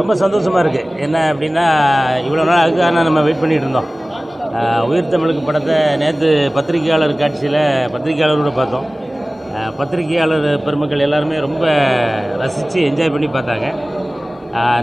ரொம்ப சந்தோஷமாக இருக்குது என்ன அப்படின்னா இவ்வளோ நாள் அதுக்காக நம்ம வெயிட் பண்ணிகிட்டு இருந்தோம். உயிர் தமிழுக்கு படத்தை நேற்று பத்திரிகையாளர் காட்சியில் பத்திரிகையாளரோடு பார்த்தோம். பத்திரிகையாளர் பெருமக்கள் எல்லாருமே ரொம்ப ரசித்து என்ஜாய் பண்ணி பார்த்தாங்க.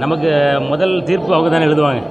நமக்கு முதல் தீர்ப்பு அவங்க தானே எழுதுவாங்க.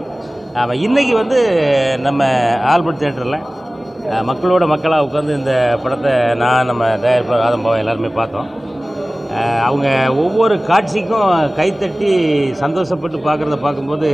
ஆமாம் இன்றைக்கி வந்து நம்ம ஆல்பர்ட் தேட்டரில் மக்களோட மக்களாக உட்காந்து இந்த படத்தை நான் நம்ம தயாரிப்பாளர் ஆதம்பாவை எல்லாருமே பார்த்தோம். அவங்க ஒவ்வொரு காட்சிக்கும் கைத்தட்டி சந்தோஷப்பட்டு பார்க்குறத பார்க்கும்போது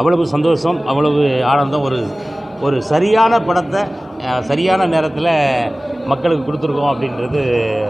அவ்வளவு சந்தோஷம் அவ்வளவு ஆனந்தம். ஒரு ஒரு சரியான படத்தை சரியான நேரத்தில் மக்களுக்கு கொடுத்துருக்கோம் அப்படின்றது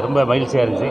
ரொம்ப மகிழ்ச்சியாக இருந்துச்சு.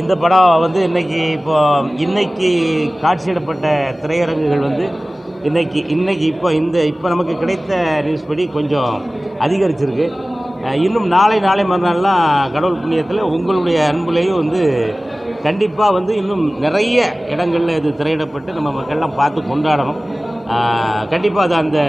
இந்த படம் வந்து இன்றைக்கி இப்போ இன்றைக்கி காட்சியிடப்பட்ட திரையரங்குகள் வந்து இன்றைக்கி இன்றைக்கி இப்போ இந்த இப்போ நமக்கு கிடைத்த நியூஸ் படி கொஞ்சம் அதிகரிச்சிருக்கு. இன்னும் நாளை நாளை மறுநாள்லாம் கடவுள் புண்ணியத்தில் உங்களுடைய அன்புலேயும் வந்து கண்டிப்பாக வந்து இன்னும் நிறைய இடங்களில் இது திரையிடப்பட்டு நம்ம மக்கள்லாம் பார்த்து கொண்டாடணும். கண்டிப்பாக அது அந்த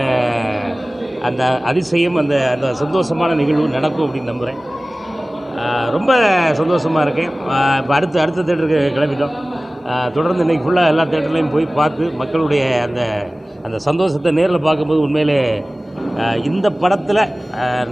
அந்த அதிசயம் அந்த அந்த சந்தோஷமான நிகழ்வு நடக்கும் அப்படின்னு நம்புகிறேன் ரொம்ப சந்தோஷமாக இருக்கேன். இப்போ அடுத்து அடுத்த தேட்டருக்கு கிளம்பிட்டோம். தொடர்ந்து இன்றைக்கி ஃபுல்லாக எல்லா தேட்டர்லையும் போய் பார்த்து மக்களுடைய அந்த அந்த சந்தோஷத்தை நேரில் பார்க்கும்போது உண்மையிலே இந்த படத்தில்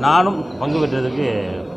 நானும் பங்கு பெற்றதுக்கு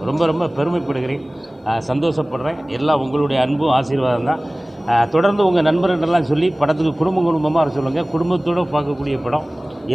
ரொம்ப ரொம்ப பெருமைப்படுகிறேன். சந்தோஷப்படுறேன். எல்லாம் உங்களுடைய அன்பும் ஆசீர்வாதம் தான். தொடர்ந்து உங்கள் நண்பர்களெல்லாம் சொல்லி படத்துக்கு குடும்பம் குடும்பமாக வர சொல்லுங்கள் குடும்பத்தோடு பார்க்கக்கூடிய படம்.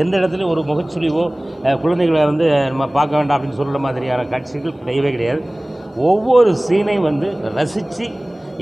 எந்த இடத்துலையும் ஒரு முகச்சுழிவோ குழந்தைகளை வந்து நம்ம பார்க்க வேண்டாம் அப்படின்னு சொல்கிற மாதிரியான காட்சிகள் கிடையவே கிடையாது. ஒவ்வொரு சீனையும் வந்து ரசித்து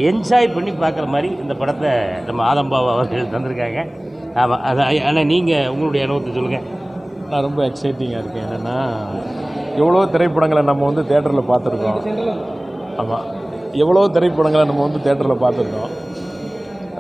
என்ஜாய் பண்ணி பார்க்குற மாதிரி இந்த படத்தை நம்ம ஆதம்பாபா அவர்கள் தந்திருக்காங்க. ஆமாம் அது ஆனால் நீங்கள் உங்களுடைய அனுபவத்தை சொல்லுங்கள் நான் ரொம்ப எக்ஸைட்டிங்காக இருக்கேன். என்னென்னா எவ்வளோ திரைப்படங்களை நம்ம வந்து தேட்டரில் பார்த்துருக்கோம். ஆமாம் எவ்வளோ திரைப்படங்களை நம்ம வந்து தேட்டரில் பார்த்துருக்கோம்.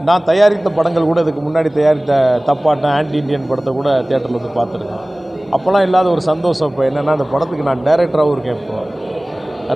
நான் தயாரித்த படங்கள் கூட இதுக்கு முன்னாடி தயாரித்த தப்பாட்டம் ஆன்டி இண்டியன் படத்தை கூட தேட்டரில் வந்து பார்த்துருக்கேன் அப்போல்லாம் இல்லாத ஒரு சந்தோஷம் இப்போ என்னென்னா அந்த படத்துக்கு நான் டைரக்டராகவும் இருக்கேன் இப்போது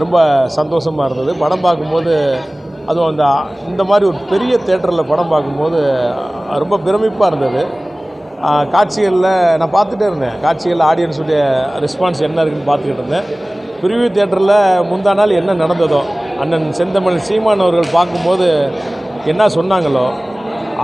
ரொம்ப சந்தோஷமாக இருந்தது. படம் பார்க்கும்போது அதுவும் அந்த இந்த மாதிரி ஒரு பெரிய தேட்டரில் படம் பார்க்கும்போது ரொம்ப பிரமிப்பாக இருந்தது. காட்சிகளில் நான் பார்த்துட்டே இருந்தேன். காட்சிகளில் ஆடியன்ஸுடைய ரெஸ்பான்ஸ் என்ன இருக்குன்னு பார்த்துக்கிட்டு இருந்தேன். பிரிவியூ தேட்டரில் முந்தா நாள் என்ன நடந்ததோ அண்ணன் செந்தமிழ் சீமான் அவர்கள் பார்க்கும்போது என்ன சொன்னாங்களோ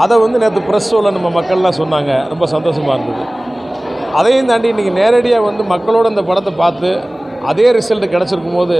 அதை வந்து நேற்று ப்ரெஸ் ஷோவில் நம்ம மக்கள்லாம் சொன்னாங்க. ரொம்ப சந்தோஷமாக இருந்தது. அதையும் தாண்டி இன்றைக்கி நேரடியாக வந்து மக்களோட அந்த படத்தை பார்த்து அதே ரிசல்ட் கிடச்சிருக்கும் போது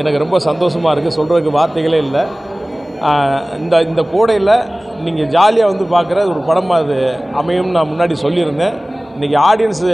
எனக்கு ரொம்ப சந்தோஷமாக இருக்குது சொல்கிறதுக்கு வார்த்தைகளே இல்லை. இந்த இந்த கூடையில் நீங்கள் ஜாலியாக வந்து பார்க்குற ஒரு படமாக அது அமையும்னு நான் முன்னாடி சொல்லியிருந்தேன். இன்றைக்கி ஆடியன்ஸு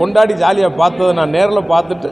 கொண்டாடி ஜாலியாக பார்த்ததை நான் நேரில் பார்த்துட்டு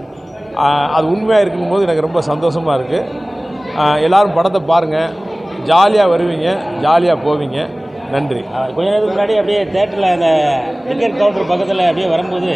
அது உண்மையாக இருக்கும் போது எனக்கு ரொம்ப சந்தோஷமாக இருக்குது எல்லோரும் படத்தை பாருங்கள் ஜாலியாக வருவீங்க ஜாலியாக போவீங்க. நன்றி. கொஞ்ச நேரத்துக்கு முன்னாடி அப்படியே தேட்டரில் அந்த டிக்கெட் கவுண்டர் பக்கத்தில் அப்படியே வரும்போது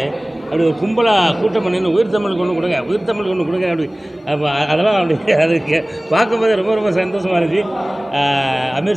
அப்படி ஒரு கும்பலாக கூட்டம் பண்ணி உயிர் தமிழுக்கு ஒன்று கொடுங்க உயிர் தமிழுக்கு ஒன்று கொடுங்க அப்படி. அப்போ அதெல்லாம் அப்படி அது கே- பார்க்கும்போது ரொம்ப ரொம்ப சந்தோஷமாக இருந்துச்சு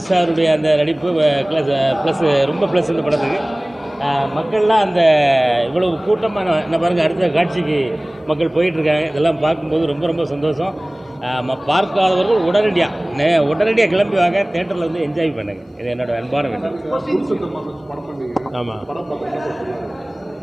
சாருடைய அந்த நடிப்பு ப்ளஸ் ப்ளஸ் ரொம்ப ப்ளஸ் இந்த படத்துக்கு. மக்கள்லாம் அந்த இவ்வளவு கூட்டமாக என்ன பாருங்கள் அடுத்த காட்சிக்கு மக்கள் போயிட்டுருக்காங்க. இதெல்லாம் பார்க்கும்போது ரொம்ப ரொம்ப சந்தோஷம். பார்க்காதவர்கள் உடனடியாக நே உடனடியாக கிளம்பி வாங்க தேட்டரில் வந்து என்ஜாய் பண்ணுங்க. இது என்னோட அன்பான வேண்டும் ஆமாம்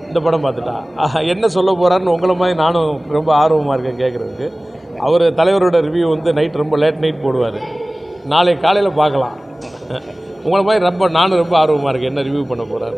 இந்த படம் பார்த்துட்டா. ஆஹா, என்ன சொல்ல போகிறாருன்னு உங்களை மாதிரி நானும் ரொம்ப ஆர்வமாக இருக்கேன் கேட்குறதுக்கு அவர் தலைவரோட ரிவ்யூ வந்து நைட் ரொம்ப லேட் நைட் போடுவார். நாளை காலையில் பார்க்கலாம். உங்களை மாதிரி ரொம்ப நானும் ரொம்ப ஆர்வமாக இருக்கேன் என்ன ரிவ்யூ பண்ண போகிறாரு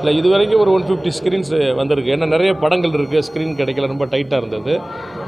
இல்லை இது வரைக்கும் ஒரு ஒன் ஃபிஃப்டி ஸ்க்ரீன்ஸ் வந்திருக்கு. ஏன்னா நிறைய படங்கள் இருக்குது ஸ்க்ரீன் கிடைக்கல ரொம்ப டைட்டாக இருந்தது.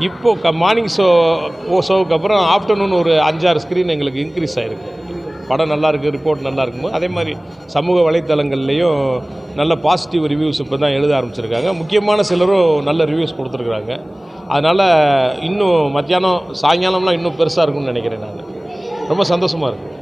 இப்போது க மார்னிங் ஷோ ஷோவுக்கு அப்புறம் ஆஃப்டர்நூன் ஒரு அஞ்சாறு ஸ்க்ரீன் எங்களுக்கு இன்க்ரீஸ் ஆகிருக்கு படம் நல்லா இருக்குது ரிப்போர்ட் நல்லா இருக்கும்போது அதே மாதிரி சமூக வலைத்தளங்கள்லேயும் நல்ல பாசிட்டிவ் ரிவ்யூஸ் இப்போ தான் எழுத ஆரம்பிச்சிருக்காங்க. முக்கியமான சிலரும் நல்ல ரிவ்யூஸ் கொடுத்துருக்குறாங்க. அதனால் இன்னும் மத்தியானம் சாயங்காலம்லாம் இன்னும் பெருசாக இருக்கும்னு நினைக்கிறேன் நான். ரொம்ப சந்தோஷமாக இருக்குது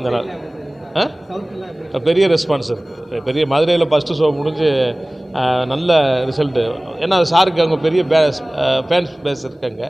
இந்த நாள். பெரிய ரெஸ்பான்ஸ் இருக்குது பெரிய மதுரையில் ஃபஸ்ட்டு ஷோ முடிஞ்சு நல்ல ரிசல்ட்டு ஏன்னா சாருக்கு அங்கே பெரிய பே ஃபேன்ஸ் பேஸ் இருக்காங்க.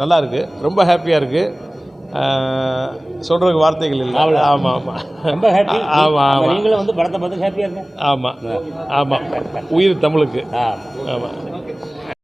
நல்லா இருக்குது ரொம்ப ஹாப்பியாக இருக்குது சொல்கிறதுக்கு வார்த்தைகள் இல்லை. ஆமாம் ஆமாம் ரொம்ப ஹாப்பி ஆமாம் ஆமாம் நீங்களும் வந்து படத்தை பார்த்து ஹாப்பியாக இருங்க. ஆமாம் ஆமாம் உயிர் தமிழுக்கு. ஆ. ஆமாம்